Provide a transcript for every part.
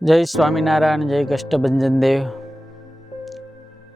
જય સ્વામિનારાયણ, જય કષ્ટભંજન દેવ.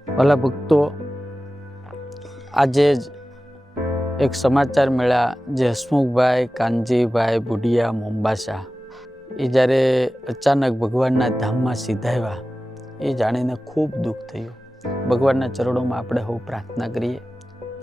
ભલા ભક્તો, આજે જ એક સમાચાર મળ્યા જે હસમુખભાઈ, કાનજીભાઈ બુઢિયા મોમ્બાસા એ જ્યારે અચાનક ભગવાનના ધામમાં સીધાવ્યા, એ જાણીને ખૂબ દુઃખ થયું. ભગવાનના ચરણોમાં આપણે હવે પ્રાર્થના કરીએ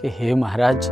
કે હે મહારાજ,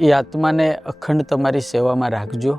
એ આત્માને અખંડ તમારી સેવામાં રાખજો.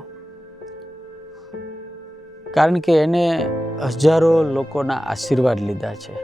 કારણ કે એને હજારો લોકોના આશીર્વાદ લીધા છે.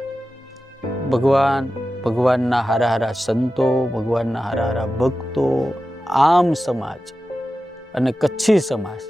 ભગવાન, ભગવાનના હારા હારા સંતો, ભગવાનના હારા હારા ભક્તો, આમ સમાજ અને કચ્છી સમાજ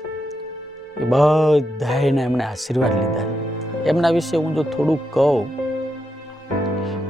એ બધાને એમણે આશીર્વાદ લીધા. એમના વિશે હું જો થોડું કહું,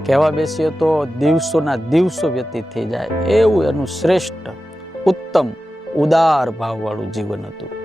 કહેવા બેસીએ તો દિવસોના દિવસો વ્યતીત થઈ જાય. એવું એનું શ્રેષ્ઠ, ઉત્તમ, ઉદાર ભાવવાળું જીવન હતું.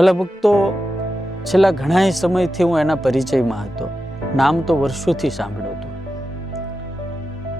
ભલે ભક્તો, છેલ્લા ઘણા સમયથી હું એના પરિચયમાં હતો. નામ તો વર્ષોથી સાંભળ્યું હતું.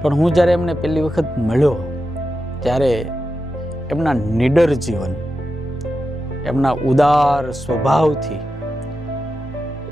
પણ હું જ્યારે એમને પહેલી વખત મળ્યો, ત્યારે એમના નિડર જીવન, એમના ઉદાર સ્વભાવથી,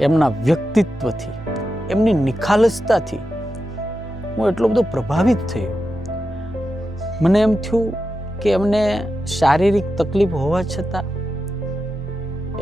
એમના વ્યક્તિત્વથી, એમની નિખાલસતાથી હું એટલો બધો પ્રભાવિત થયો. મને એમ થયું કે એમને શારીરિક તકલીફ હોવા છતાં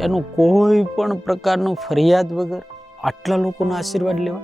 એનું કોઈ પણ પ્રકારનું ફરિયાદ વગર આટલા લોકોનો આશીર્વાદ લેવા?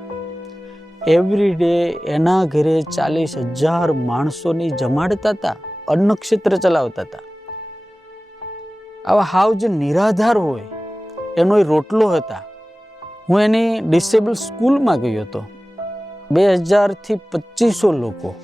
એવરી ડે એના ઘરે ચાલીસ હજાર માણસોની જમાડતા હતા અન્નક્ષેત્ર ચલાવતા હતા આવા હાવ જે નિરાધાર હોય એનો રોટલો હતા. હું એની ડિસેબલ સ્કૂલમાં ગયો હતો. બે હજારથી પચીસો લોકો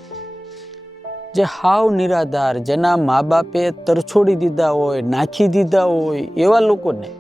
જે હાવ નિરાધાર, જેના મા બાપે તરછોડી દીધા હોય, નાખી દીધા હોય, એવા લોકોને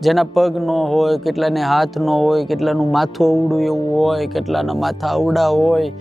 જેના પગ ન હોય, કેટલાને હાથ ન હોય, કેટલાનું માથું અવડું એવું હોય, કેટલાના માથા અવડા હોય,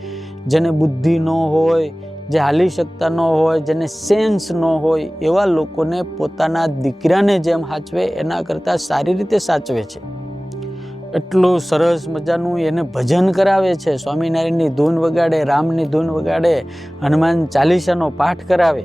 જેને બુદ્ધિ ન હોય, જે હાલી શકતા ન હોય, જેને સેન્સ ન હોય, એવા લોકોને પોતાના દીકરાને જેમ સાચવે એના કરતાં સારી રીતે સાચવે છે. એટલું સરસ મજાનું એને ભજન કરાવે છે. સ્વામિનારાયણની ધૂન વગાડે, રામની ધૂન વગાડે, હનુમાન ચાલીસાનો પાઠ કરાવે.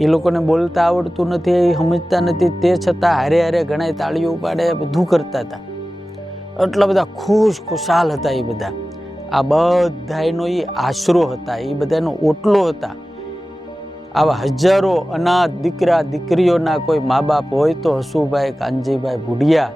એ લોકોને બોલતા આવડતું નથી, એ સમજતા નથી. તે છતાં હારે હારે ઘણા તાળીઓ પાડે બધું કરતા હતા. એટલા બધા ખુશ ખુશાલ હતા એ બધા. આ બધાનો એ આશરો હતા, એ બધાનો ઓટલો હતા. આવા હજારો અનાથ દીકરા દીકરીઓના કોઈ મા બાપ હોય તો હસુભાઈ, કાનજીભાઈ ભુડિયા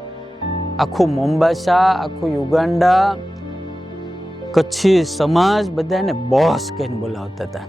આખું મોમ્બાસા, આખું યુગાન્ડા કચ્છી સમાજ બધાને બોસ કહીને બોલાવતા હતા.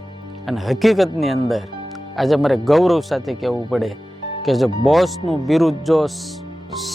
અને હકીકતની અંદર આજે મારે ગૌરવ સાથે કહેવું પડે કે જો બોસનું બિરુદ જો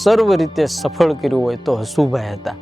સર્વ રીતે સફળ કર્યું હોય તો હસુભાઈ હતા.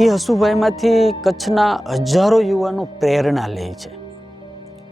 એ હસુભાઈમાંથી કચ્છના હજારો યુવાનો પ્રેરણા લે છે.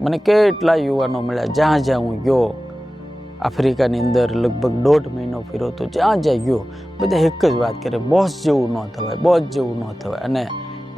મને કેટલા યુવાનો મળ્યા, જ્યાં જ્યાં હું ગયો આફ્રિકાની અંદર લગભગ દોઢ મહિનો ફર્યો તો જ્યાં જ્યાં ગયો, બધા એક જ વાત કરે, બોસ જેવું ન થવાય, બોસ જેવું ન થવાય. અને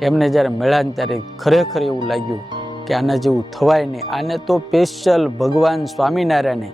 એમને જ્યારે મળ્યા ત્યારે ખરેખર એવું લાગ્યું કે આના જેવું થવાય નહીં. આને તો સ્પેશિયલ ભગવાન સ્વામિનારાયણે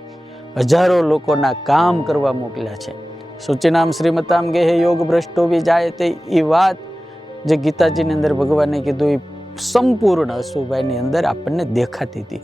હજારો લોકોના કામ કરવા મોકલ્યા છે. સૂચિનામ શ્રીમતામ ગે હે યોગ ભ્રષ્ટો બી જાય તે એ વાત જે ગીતાજીની અંદર ભગવાને કીધું એ સંપૂર્ણ અશુભાઈની અંદર આપણને દેખાતી હતી.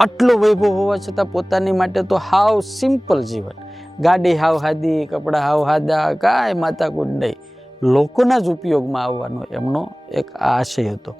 આટલો વૈભવ હોવા છતાં પોતાની માટે તો હાવ સિમ્પલ જીવન. ગાડી હાવ હાદી, કપડાં હાવ હાદા, કાંઈ માતા કુંડ નહીં. લોકોના જ ઉપયોગમાં આવવાનો એમનો એક આશય હતો.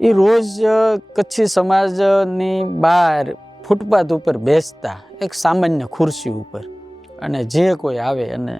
એ રોજ કચ્છી સમાજની બહાર ફૂટપાથ ઉપર બેસતા એક સામાન્ય ખુરશી ઉપર અને જે કોઈ આવે અને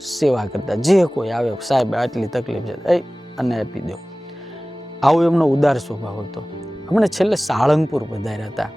સેવા કરતા, જે કોઈ આવે સાહેબ આટલી તકલીફ છે અને આપી દો. આવો એમનો ઉદાર સ્વભાવ હતો. હમણાં છેલ્લે સાળંગપુર પધાર્યા હતા.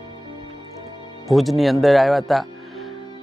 ભુજની અંદર આવ્યા હતા.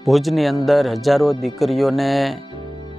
ભુજની અંદર હજારો દીકરીઓને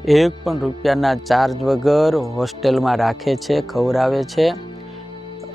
એક પણ રૂપિયાના ચાર્જ વગર હોસ્ટેલમાં રાખે છે, ખવડાવે છે.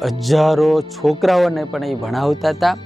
હજારો છોકરાઓને પણ એ ભણાવતા હતા.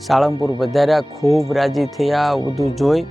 સાળંગપુર વધાર્યા, ખૂબ રાજી થયા, બધું જોઈ.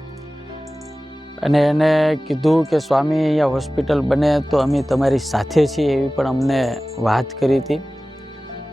અને એને કીધું કે, સ્વામી, અહીંયા હોસ્પિટલ બને તો અમે તમારી સાથે છીએ એવી પણ અમને વાત કરી હતી.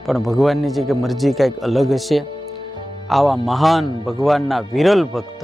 પણ ભગવાનની જે કે મરજી કંઈક અલગ હશે, આવા મહાન ભગવાનના વિરલ ભક્ત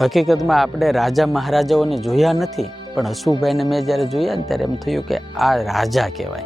હકીકતમાં આપણે રાજા મહારાજાઓને જોયા નથી, પણ હસુભાઈને મેં જ્યારે જોયા ને ત્યારે એમ થયું કે આ રાજા કહેવાય.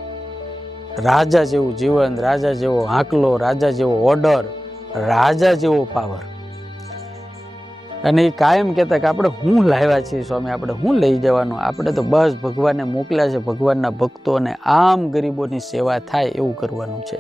રાજા જેવું જીવન, રાજા જેવો આંકલો, રાજા જેવો ઓર્ડર, રાજા જેવો પાવર. અને એ કાયમ કહેતા કે આપણે હું લાવ્યા છીએ સ્વામી, આપણે હું લઈ જવાનું? આપણે તો બસ ભગવાનને મોકલ્યા છે, ભગવાનના ભક્તોને આમ ગરીબોની સેવા થાય એવું કરવાનું છે.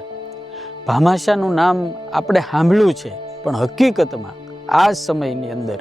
ભામાશાનું નામ આપણે સાંભળ્યું છે, પણ હકીકતમાં આ સમયની અંદર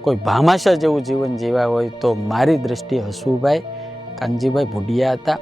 કોઈ ભામાશા જેવું જીવન જીવ્યા હોય તો મારી દ્રષ્ટિએ હસુભાઈ, કાનજીભાઈ ભુડિયા હતા.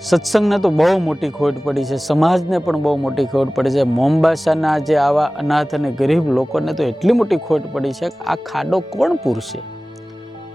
સત્સંગને તો બહુ મોટી ખોટ પડી છે, સમાજને પણ બહુ મોટી ખોટ પડી છે. મોમ્બાસાના જે આવા અનાથ અને ગરીબ લોકોને તો એટલી મોટી ખોટ પડી છે કે આ ખાડો કોણ પૂરશે?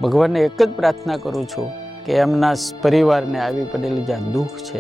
ભગવાનને એક જ પ્રાર્થના કરું છું કે એમના પરિવારને આવી પડેલી જે આ દુઃખ છે,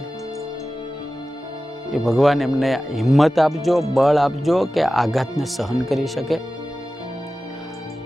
એ ભગવાન એમને હિંમત આપજો, બળ આપજો કે આઘાતને સહન કરી શકે.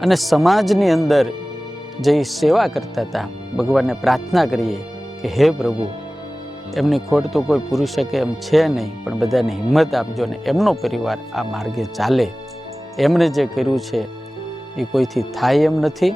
અને સમાજની અંદર જે સેવા કરતા હતા, ભગવાનને પ્રાર્થના કરીએ કે હે પ્રભુ એમની ખોટ તો કોઈ પૂરી શકે એમ છે નહીં, પણ બધાને હિંમત આપજો ને એમનો પરિવાર આ માર્ગે ચાલે. એમણે જે કર્યું છે એ કોઈથી થાય એમ નથી.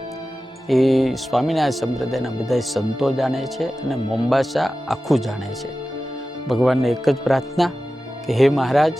એ સ્વામિનારાયણ સંપ્રદાયના બધા સંતો જાણે છે અને મોમ્બાસા આખું જાણે છે. ભગવાનને એક જ પ્રાર્થના કે હે મહારાજ,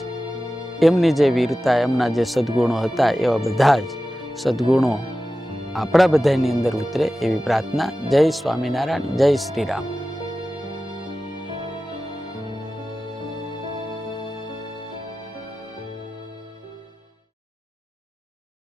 એમની જે વીરતા, એમના જે સદગુણો હતા એવા બધા જ સદગુણો આપણા બધાની અંદર ઉતરે એવી પ્રાર્થના. જય સ્વામિનારાયણ, જય શ્રી રામ.